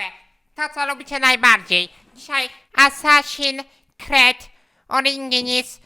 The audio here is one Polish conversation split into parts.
osobę. To, co lubicie najbardziej. Dzisiaj Assassin Creed Origins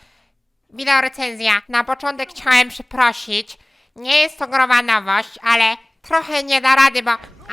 Wideo recenzja. Na początek chciałem przeprosić. Nie jest to growa nowość, ale trochę nie da rady, bo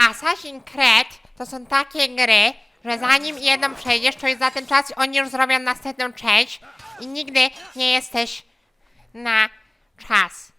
Assassin's Creed to są takie gry, że zanim jedną przejdziesz, to jest za ten czas oni już zrobią następną część i nigdy nie jesteś na czas.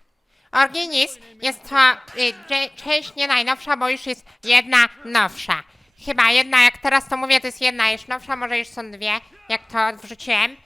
Origins jest to y, część nie najnowsza, bo już jest jedna nowsza. Chyba jedna, jak teraz to mówię, to jest jedna już nowsza, może już są dwie, jak to wrzuciłem.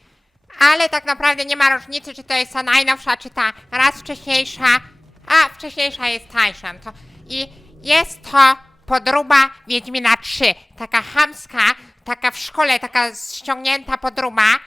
Ale tak naprawdę nie ma różnicy, czy to jest ta najnowsza, czy ta raz wcześniejsza. A, wcześniejsza jest tańsza. To, I jest to podróba Wiedźmina 3. Taka chamska, taka w szkole, taka ściągnięta podróba.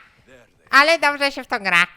Ale dobrze się w to gra.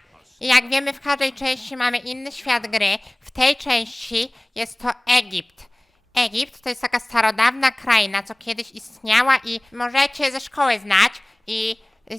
I jak wiemy, w każdej części mamy inny świat gry. W tej części jest to Egipt. Egipt to jest taka starodawna kraina, co kiedyś istniała i możecie ze szkoły znać. I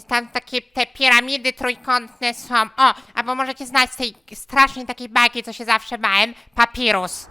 tam takie te piramidy trójkątne są. O, albo możecie znać z tej strasznej takiej bajki, co się zawsze bałem. Papirus.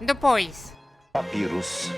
Dupuis. Papirus.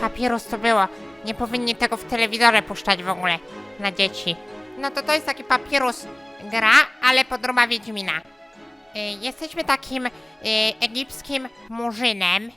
Papirus to było. Nie powinni tego w telewizorze puszczać w ogóle na dzieci. No to to jest taki papirus gra, ale podróba Wiedźmina. Y, jesteśmy takim y, egipskim murzynem.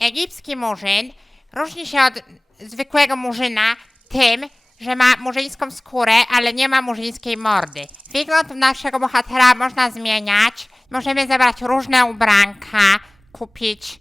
Egipski murzyn różni się od zwykłego murzyna tym, że ma murzyńską skórę, ale nie ma murzyńskiej mordy. Wygląd naszego bohatera można zmieniać. Możemy zebrać różne ubranka, kupić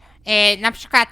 y, na przykład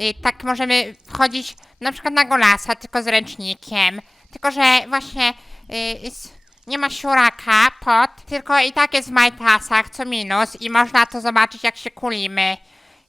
y, tak możemy wchodzić na przykład na golasa, tylko z ręcznikiem. Tylko, że właśnie y, jest, nie ma siuraka pod, tylko i tak jest w majtasach, co minus i można to zobaczyć jak się kulimy.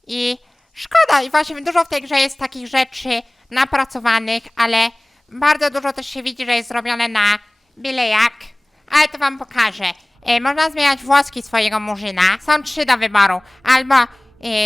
I szkoda, i właśnie dużo w tej grze jest takich rzeczy napracowanych, ale bardzo dużo też się widzi, że jest zrobione na byle jak. Ale to wam pokażę. E, można zmieniać włoski swojego murzyna. Są trzy do wyboru. Albo e,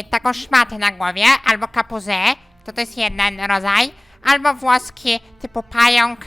taką szmatę na głowie, albo kapuzę. To to jest jeden rodzaj. Albo włoski typu pająk,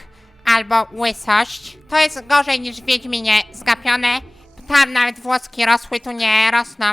albo łysość. To jest gorzej niż w Wiedźminie zgapione. Tam nawet włoski rosły, tu nie rosną.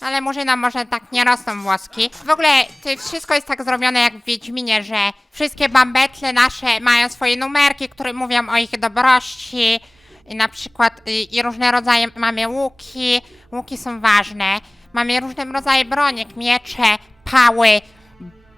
Ale murzynom może tak nie rosną włoski. W ogóle to wszystko jest tak zrobione jak w Wiedźminie, że wszystkie bambetle nasze mają swoje numerki, które mówią o ich dobrości. I na przykład y, i różne rodzaje mamy łuki. Łuki są ważne. Mamy różne rodzaje broniek, miecze, pały,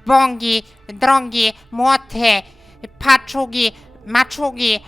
bongi, drągi, młoty, paczugi, maczugi,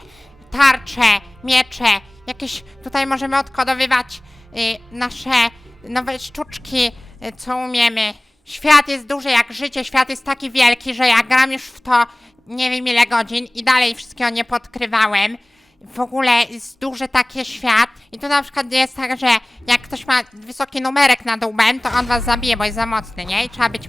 tarcze, miecze. Jakieś tutaj możemy odkodowywać y, nasze nowe sztuczki, y, co umiemy. Świat jest duży jak życie, świat jest taki wielki, że ja gram już w to nie wiem ile godzin i dalej wszystkiego nie podkrywałem. W ogóle jest duży taki świat i tu na przykład jest tak, że jak ktoś ma wysoki numerek nad łbem, to on was zabije, bo jest za mocny, nie? I trzeba być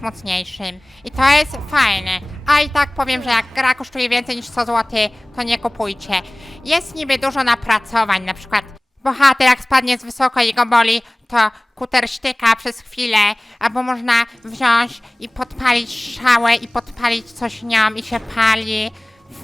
mocniejszym. I to jest fajne. A i tak powiem, że jak gra kosztuje więcej niż 100 zł, to nie kupujcie. Jest niby dużo napracowań, na przykład bohater jak spadnie z wysoko i go boli, to kuter sztyka przez chwilę, albo można wziąć i podpalić szałę i podpalić coś nią i się pali.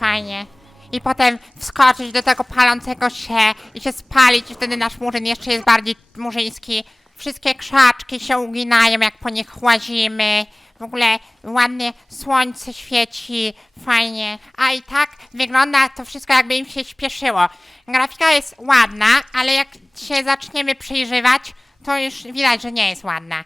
Fajnie. I potem wskoczyć do tego palącego się i się spalić i wtedy nasz murzyn jeszcze jest bardziej murzyński. Wszystkie krzaczki się uginają jak po nich łazimy. W ogóle ładnie słońce świeci, fajnie. A i tak wygląda to wszystko jakby im się śpieszyło. Grafika jest ładna, ale jak się zaczniemy przyjrzywać, to już widać, że nie jest ładna.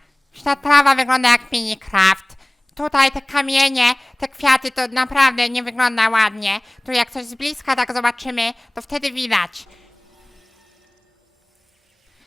Ta trawa wygląda jak Minecraft. Tutaj te kamienie, te kwiaty to naprawdę nie wygląda ładnie. Tu jak coś z bliska tak zobaczymy, to wtedy widać.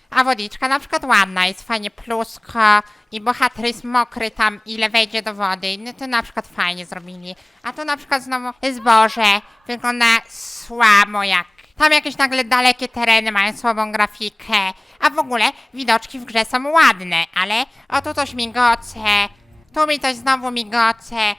A wodyczka na przykład ładna, jest fajnie plusko i bohater jest mokry tam ile wejdzie do wody. No to na przykład fajnie zrobili. A to na przykład znowu zboże wygląda słabo jak... Tam jakieś nagle dalekie tereny mają słabą grafikę. A w ogóle widoczki w grze są ładne, ale o tu coś migoce, tu mi coś znowu migoce.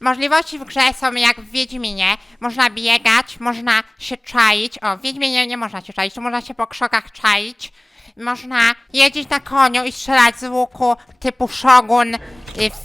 Możliwości w grze są jak w Wiedźminie. Można biegać, można się czaić. O, w Wiedźminie nie można się czaić, tu można się po krzokach czaić. Można jeździć na koniu i strzelać z łuku typu Shogun y,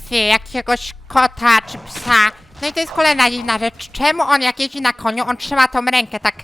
w jakiegoś kota czy psa. No i to jest kolejna dziwna rzecz. Czemu on jak jeździ na koniu, on trzyma tą rękę tak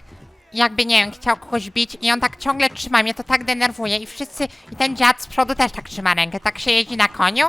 jakby, nie wiem, chciał kogoś bić i on tak ciągle trzyma, mnie to tak denerwuje i wszyscy, i ten dziad z przodu też tak trzyma rękę, tak się jeździ na koniu?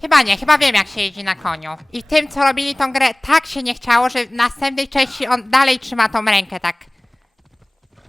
Chyba nie, chyba wiem jak się jeździ na koniu. I tym, co robili tą grę, tak się nie chciało, że w następnej części on dalej trzyma tą rękę, tak.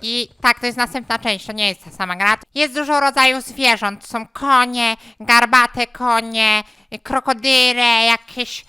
I tak, to jest następna część, to nie jest ta sama gra. Jest dużo rodzajów zwierząt. Są konie, garbate konie, krokodyle, jakieś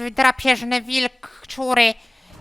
y, drapieżne wilkczury,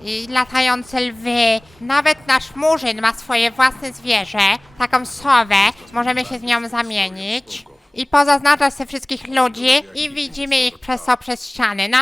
y, latające lwy. Nawet nasz murzyn ma swoje własne zwierzę, taką sowę. Możemy się z nią zamienić. I pozaznaczać sobie wszystkich ludzi i widzimy ich przez to przez ściany. No,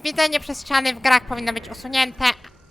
widzenie przez ściany w grach powinno być usunięte,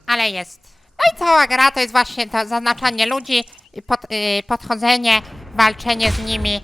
ale jest. No i cała gra to jest właśnie to zaznaczanie ludzi, i pod, y, podchodzenie, walczenie z nimi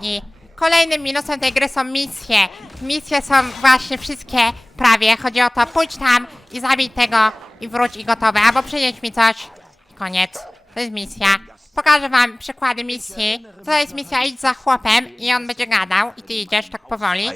i kolejnym minusem tej gry są misje. Misje są właśnie wszystkie prawie. Chodzi o to, pójdź tam i zabij tego i wróć i gotowe. Albo przynieś mi coś i koniec. To jest misja. Pokażę wam przykłady misji. To jest misja idź za chłopem i on będzie gadał i ty idziesz tak powoli.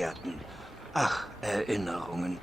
Ach, Erinnerungen.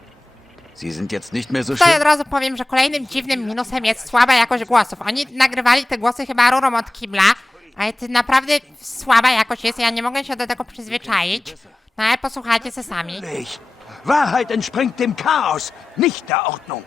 Sie sind jetzt nicht mehr so Tutaj od schön. razu powiem, że kolejnym dziwnym minusem jest słaba jakość głosów. Oni nagrywali te głosy chyba rurą od kibla, ale to naprawdę słaba jakość jest, ja nie mogę się do tego przyzwyczaić. No ale posłuchajcie se sami. Ich. Wahrheit entspringt dem Chaos, nicht der Ordnung.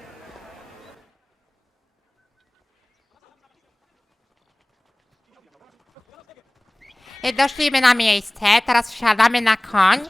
Doszliśmy na miejsce, teraz wsiadamy na koń.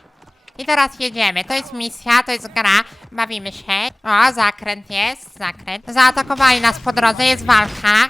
I teraz jedziemy. To jest misja, to jest gra. Bawimy się. O, zakręt jest, zakręt. Zaatakowali nas po drodze, jest walka.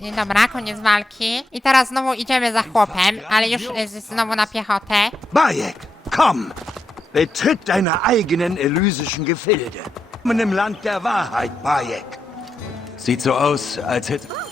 I Dobra, koniec walki. I teraz znowu idziemy za chłopem, ale już y, znowu na piechotę. Bayek, komm! Betritt deine eigenen elysischen Gefilde. Im Land der Wahrheit, Bayek. Sieht so aus, als hätte.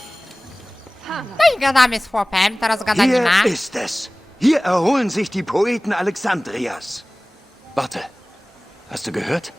No i gadamy z chłopem, teraz gadanina. Hier ist es. Hier erholen sich die Poeten Alexandrias. Warte. Hast du gehört?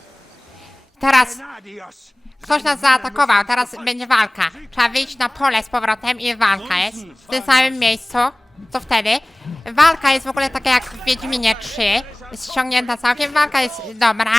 Teraz Nadios. ktoś nas zaatakował, teraz będzie walka. Trzeba wyjść na pole z powrotem i walka jest. W tym samym miejscu. Co wtedy? Walka jest w ogóle taka jak w Wiedźminie 3. Jest ściągnięta całkiem. Walka jest dobra,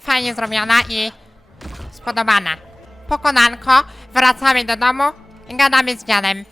fajnie zrobiona i spodobana. Pokonanko, wracamy do domu i gadamy z dziadem.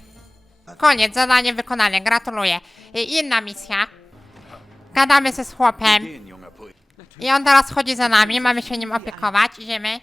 Koniec, zadanie wykonane, gratuluję. I inna misja. Gadamy ze z chłopem. I on teraz chodzi za nami, mamy się nim opiekować, idziemy.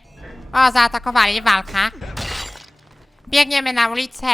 O, zaatakowali, walka. Biegniemy na ulicę.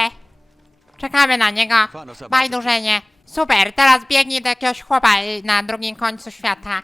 Czekamy na niego. Bajdurzenie. Super, teraz biegnij do jakiegoś chłopa y, na drugim końcu świata.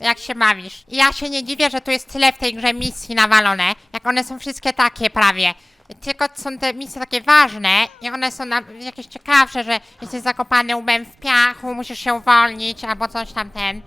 Jak się bawisz? I ja się nie dziwię, że tu jest tyle w tej grze misji nawalone, jak one są wszystkie takie prawie. Tylko są te misje takie ważne i one są na, jakieś ciekawsze, że jesteś zakopany łbem w piachu, musisz się uwolnić albo coś tam ten.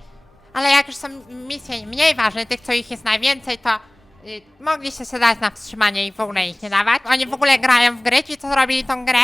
Ale jak już są misje mniej ważne, tych co ich jest najwięcej, to y, mogliście sobie dać na wstrzymanie i w ogóle ich nie dawać. Oni w ogóle grają w gry, ci co zrobili tą grę.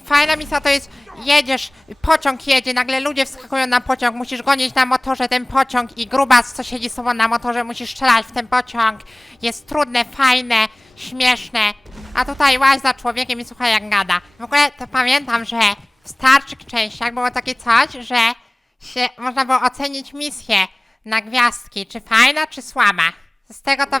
Fajna misja to jest, jedziesz, pociąg jedzie, nagle ludzie wskakują na pociąg, musisz gonić na motorze ten pociąg i grubas, co siedzi z tobą na motorze, musisz strzelać w ten pociąg. Jest trudne, fajne, śmieszne. A tutaj łaź za człowiekiem i słuchaj jak gada. W ogóle to pamiętam, że w starszych częściach było takie coś, że się można było ocenić misję na gwiazdki, czy fajna, czy słaba. Z tego to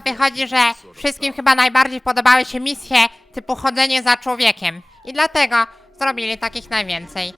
wychodzi, że wszystkim chyba najbardziej podobały się misje typu chodzenie za człowiekiem. I dlatego zrobili takich najwięcej.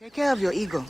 Take care of your ego.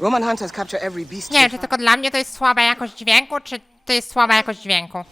Roman hunters capture every beast. Nie wiem, czy tylko dla mnie to jest słaba jakość dźwięku, czy to jest słaba jakość dźwięku.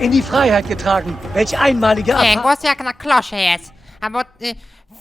in die Freiheit getragen. Welch einmalige Nie, Erfahrung. głos jak na klosze jest. Albo y,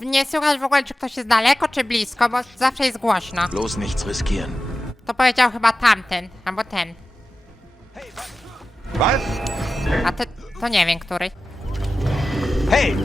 nie słychać w ogóle, czy ktoś jest daleko, czy blisko, bo zawsze jest głośno. Bloß nichts riskieren. To powiedział chyba tamten, albo ten. Was? A to, to nie wiem, który. Hey!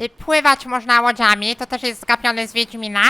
Y, Pływać można łodziami, to też jest zgapione z Wiedźmina.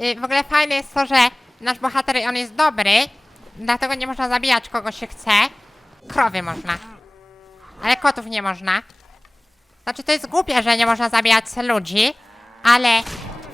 Y, W ogóle fajne jest to, że nasz bohater, on jest dobry, dlatego nie można zabijać kogo się chce. Krowy można. Ale kotów nie można. Znaczy to jest głupie, że nie można zabijać ludzi, ale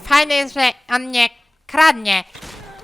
fajne jest, że on nie kradnie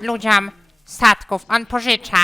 ludziom statków, on pożycza.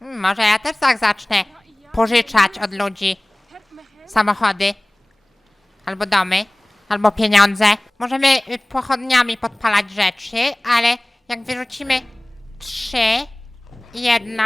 Hmm, może ja też tak zacznę pożyczać od ludzi samochody albo domy, albo pieniądze. Możemy y, pochodniami podpalać rzeczy, ale jak wyrzucimy trzy, jedną,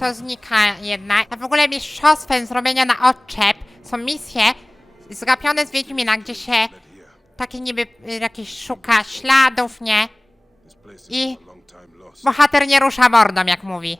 to znika jednak. A w ogóle mistrzostwem zrobienia na odczep są misje zgapione z Wiedźmina, gdzie się takie niby y, jakieś szuka śladów, nie? I bohater nie rusza mordą, jak mówi.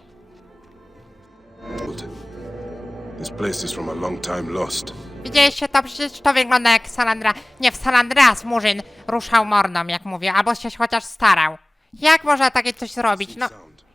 This place is from a long time lost. Widzieliście to? Przecież to wygląda jak Salandra. Nie, w Salandras Murzyn ruszał mordą, jak mówię, albo się chociaż starał. Jak można takie coś zrobić? No,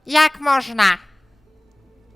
jak można?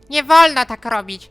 Nie wolno tak robić.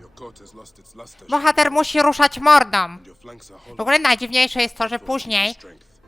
Your court has lost its luster. Bohater musi ruszać mordą. Your flanks are W ogóle najdziwniejsze jest to, że później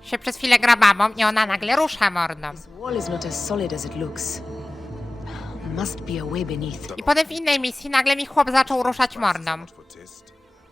się przez chwilę gra babą i ona nagle rusza mordą. This wall is not as solid as it looks. Must be a way beneath. I potem w innej misji nagle mi chłop zaczął ruszać mordą.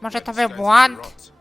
Może to był błąd,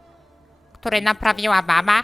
który naprawiła baba?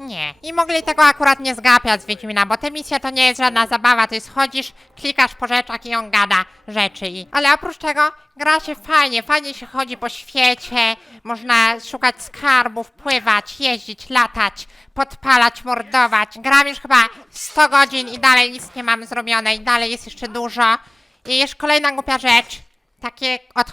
Nie. I mogli tego akurat nie zgapiać z Wiedźmina, bo te misje to nie jest żadna zabawa, to jest chodzisz, klikasz po rzeczach i on gada rzeczy i... Ale oprócz tego gra się fajnie, fajnie się chodzi po świecie, można szukać skarbów, pływać, jeździć, latać, podpalać, mordować. Gram już chyba 100 godzin i dalej nic nie mam zrobione i dalej jest jeszcze dużo. I jeszcze kolejna głupia rzecz, takie od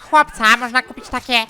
chłopca można kupić takie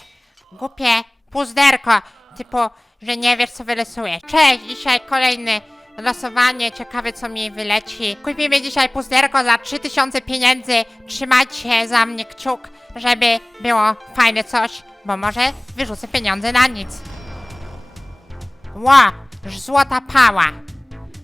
głupie puzderko, typu, że nie wiesz co wylosujesz. Cześć, dzisiaj kolejne losowanie, ciekawe co mi wyleci. Kupimy dzisiaj puzderko za 3000 pieniędzy, trzymajcie za mnie kciuk, żeby było fajne coś, bo może wyrzucę pieniądze na nic. Ła, złota pała.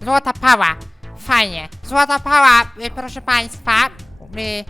Złota pała, fajnie. Złota pała, y, proszę państwa, y,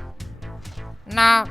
no,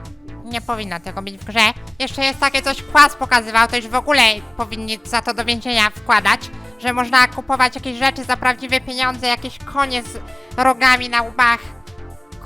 nie powinno tego być w grze. Jeszcze jest takie coś, Kłas pokazywał, to już w ogóle powinni za to do więzienia wkładać, że można kupować jakieś rzeczy za prawdziwe pieniądze, jakieś konie z rogami na łbach.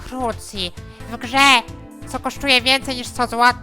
Krucji. W grze, co kosztuje więcej niż 100 zł,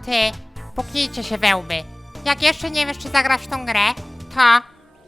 puknijcie się we łby. Jak jeszcze nie wiesz, czy zagrać w tą grę, to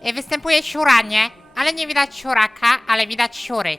y, występuje siuranie, ale nie widać siuraka, ale widać siury.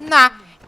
No,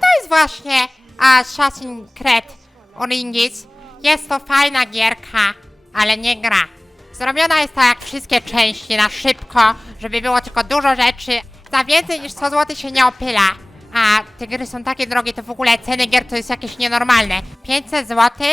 to jest właśnie Assassin's Creed Origins. Jest to fajna gierka, ale nie gra. Zrobiona jest tak jak wszystkie części, na szybko, żeby było tylko dużo rzeczy. Za więcej niż 100 zł się nie opyla. A te gry są takie drogie, to w ogóle ceny gier to jest jakieś nienormalne. 500 zł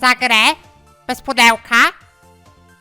za grę, bez pudełka.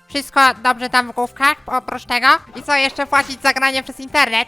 Wszystko dobrze tam w główkach, oprócz tego. I co, jeszcze płacić za granie przez internet?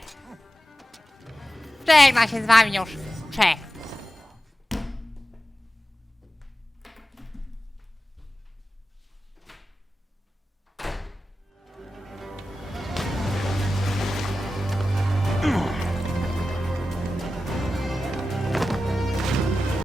Żegna się z wami już. Cześć.